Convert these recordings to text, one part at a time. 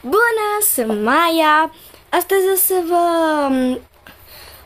Bună, sunt Maia! Astăzi o să vă um,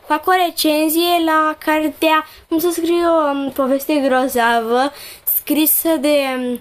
fac o recenzie la cartea Cum să scriu o um, poveste grozavă scrisă de um,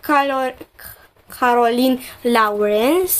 Calor Caroline Lawrence.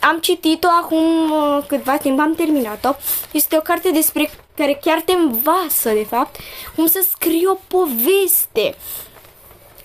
Am citit-o acum uh, câtva timp, am terminat-o. Este o carte despre care chiar te învață, de fapt, cum să scrii o poveste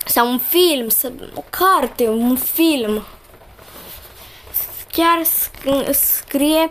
sau un film, o carte, un film chiar scrie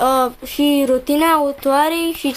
uh, și rutina autoarei și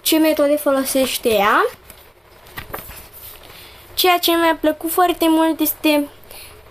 ce metode folosește ea. Ceea ce mi-a plăcut foarte mult este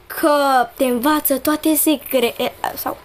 că te învață toate secrete sau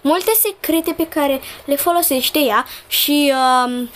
multe secrete pe care le folosește ea și um,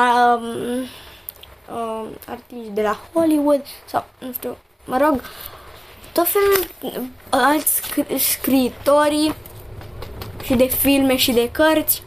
um, um, artiști de la Hollywood sau nu știu, mă rog, tot felul alți scriitori și de filme și de cărți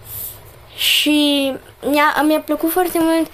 și mi-a, mi-a plăcut foarte mult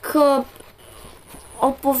că o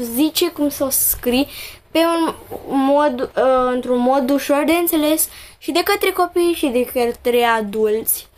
zice cum să o scrii pe un mod, uh, într-un mod ușor de înțeles și de către copii și de către adulți.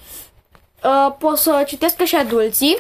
Uh, pot să o citesc și adulții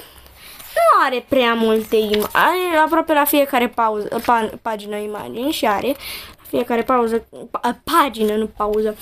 nu are prea multe imagini, are aproape la fiecare pauză, pa, pagină imagini și are la fiecare pauză, pa, pagină, nu pauză,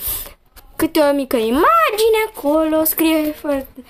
câte o mică imagine acolo, scrie foarte,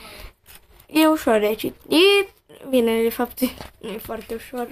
e ușor de citit, bine, de fapt nu e foarte ușor.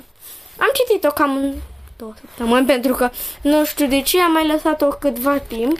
Am citit-o cam în două săptămâni pentru că nu știu de ce am mai lăsat-o câtva timp,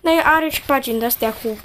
dar are și pagini de-astea cu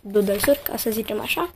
doodles ca să zicem așa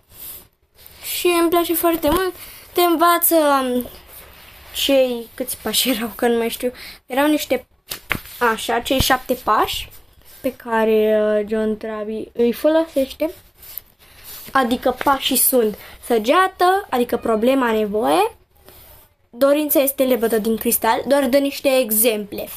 și îmi place foarte mult. Te învață um, cei, câți pași erau, că nu mai știu, erau niște, așa, cei șapte pași pe care uh, John Travi îi folosește. Adică pașii sunt săgeată, adică problema, nevoie, dorința este lebădă din cristal, doar dă niște exemple.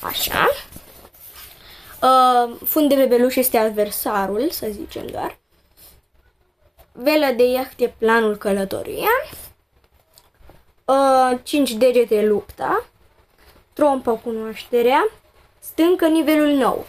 Așa. Uh, fund de bebeluș este adversarul, să zicem doar. Vela de iaht e planul călătoria. Uh, 5 degete lupta. Trompă cunoașterea. Stâncă nivelul nou.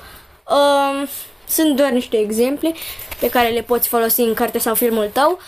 Uh, sunt doar niște exemple pe care le poți folosi în carte sau filmul tău.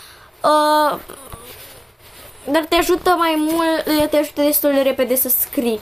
Uh, dar te ajută mai mult, te ajută destul de repede să scrii.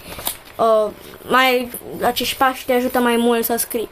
Uh, mai, acești pași te ajută mai mult să scrii.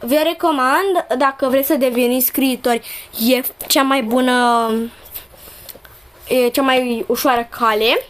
Vă recomand, dacă vreți să deveniți scriitori, e cea mai bună, e cea mai ușoară cale.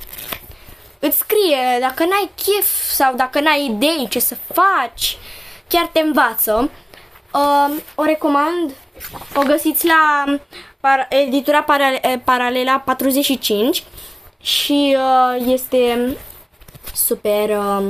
Îți scrie, dacă n-ai chef sau dacă n-ai idei ce să faci, chiar te învață. Uh, o recomand, o găsiți la par editura parale Paralela 45 și uh, este super uh,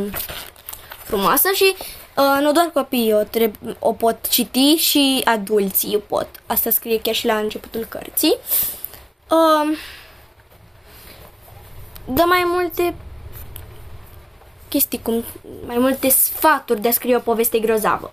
frumoasă și Uh, nu doar copiii o, treb- o pot citi și adulții o pot. Asta scrie chiar și la începutul cărții. Uh, dă mai multe chestii, cum mai multe sfaturi de a scrie o poveste grozavă.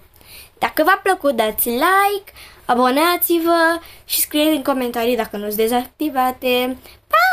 Dacă v-a plăcut, dați like, abonați-vă și scrieți în comentarii dacă nu sunt dezactivate. Pa!